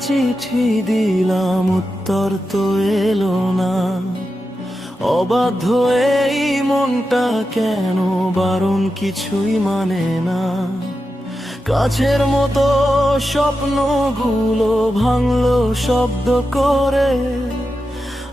চিঠি দিলাম, উত্তর তো এলো না। অবাধ্য এই মনটা কেন বারণ কিছুই মানে না। কাছের মতো স্বপ্নগুলো ভাঙলো শব্দ করে।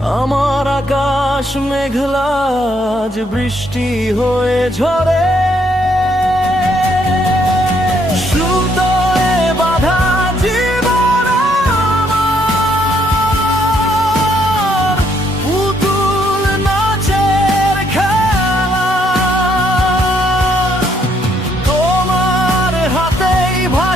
আমার আকাশ মেঘলাজ বৃষ্টি হয়ে ঝরে।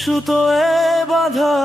সুতোয় বাধা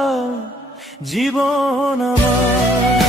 জীবন আমার।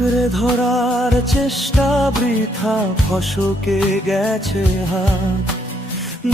আঁকড়ে ধরার চেষ্টা বৃথা, ফসকে গেছে হাত।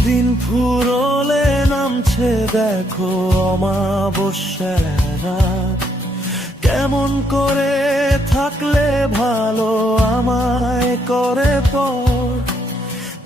দিন ফুরলে নামছে, দেখো অমাবস্যার কেমন করে থাকলে ভালো আমায় করে পর।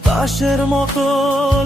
তাসের মতো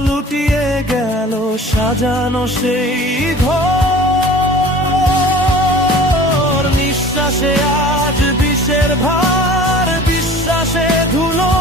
লুটিয়ে গেল, সাজানো সেই ঘর। নিঃশ্বাসে আজ বিষের ভার বিশ্বাসে ধুলো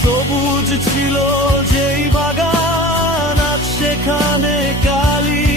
সবুজ ছিল যেই বাগান সেখানে কালি।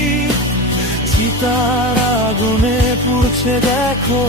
চিতার আগুনে পুড়ছে দেখো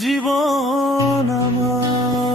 জীবন আমার।